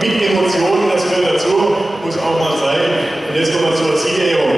Mit Emotionen, das gehört dazu, muss auch mal sein. Und jetzt kommen wir zur Siegerehrung.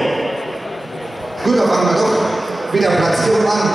Gut, dann fangen wir doch mit der Platzierung an.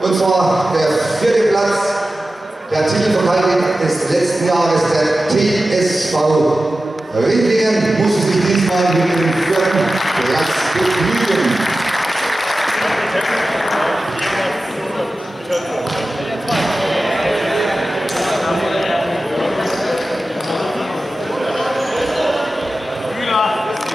Und zwar der vierte Platz, der Titelverteidiger des letzten Jahres, der TSV Rindlingen, musste sich diesmal mit dem vierten Platz begnügen.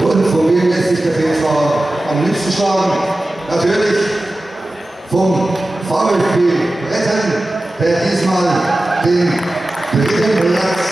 Und von wem lässt sich der PSV schlagen? Natürlich vom VfB Bretten, der diesmal den dritten Platz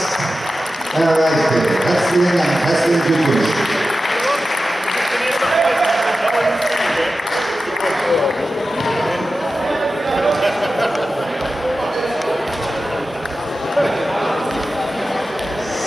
erreichte. Herzlichen Dank, herzlichen Glückwunsch.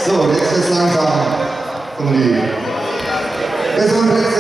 So, jetzt ist langsam um die besseren Plätze.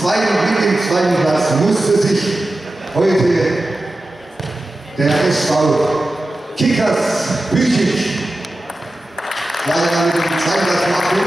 Zweiten, mit dem zweiten Platz musste sich heute der SV Kickers Büchig leider mit dem Zeitplatz machen,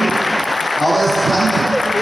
aber es kann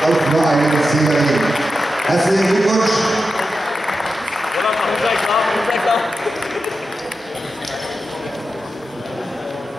auch nur einen Sieger geben. Herzlichen Glückwunsch.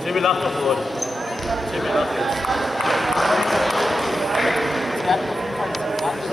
Timmy lacht doch wohl. Timmy lacht jetzt.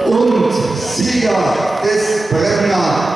Und Sieger des Brenner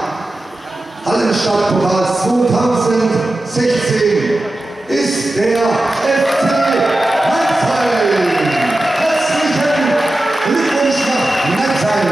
Hallenstadtpokals 2016 ist der FC Netzheim. Herzlichen Glückwunsch nach Netzheim.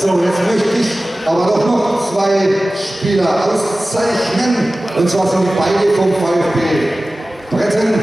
So, jetzt möchte ich aber doch noch zwei Spieler auszeichnen. Und zwar sind beide vom VfB Bretten.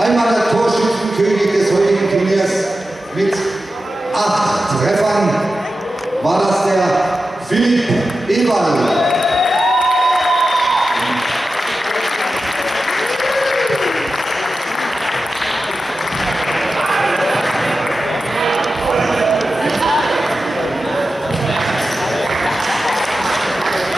Einmal der Torschützenkönig des heutigen Turniers mit acht Treffern war das der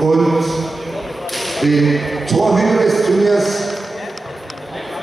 Und den Torhüter des Turniers,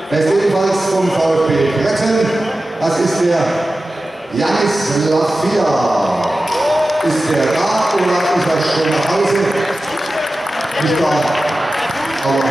er ist ebenfalls vom VfB Bretten. Das ist der Janis Lafia. Ist der da oder ist er schon nach Hause? Nicht da. Aber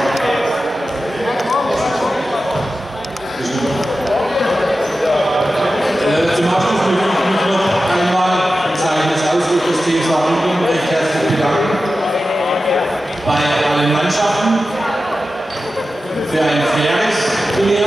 Äh, Zum Abschluss möchte ich mich noch einmal im Zeichen des Ausdrucks des TSV Rundum recht herzlich bedanken bei allen Mannschaften für ein faires Turnier.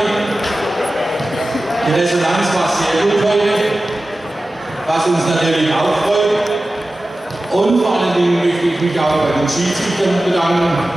Die Resonanz war sehr gut heute, was uns natürlich auch freut. Und vor allen Dingen möchte ich mich auch bei den Schiedsrichtern bedanken.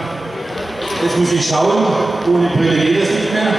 Jetzt muss ich schauen, ohne Brille geht es nicht mehr.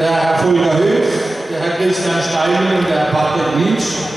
Der Herr Volker Höchst, der Herr Christian Stein und der Herr Patrick Nietzsch,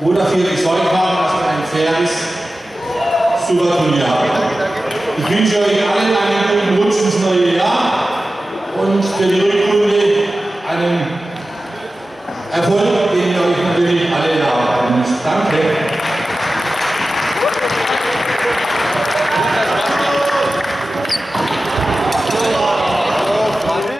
wo dafür gesorgt haben, dass wir ein faires Superturnier haben. Ich wünsche euch allen einen guten Rutsch te doy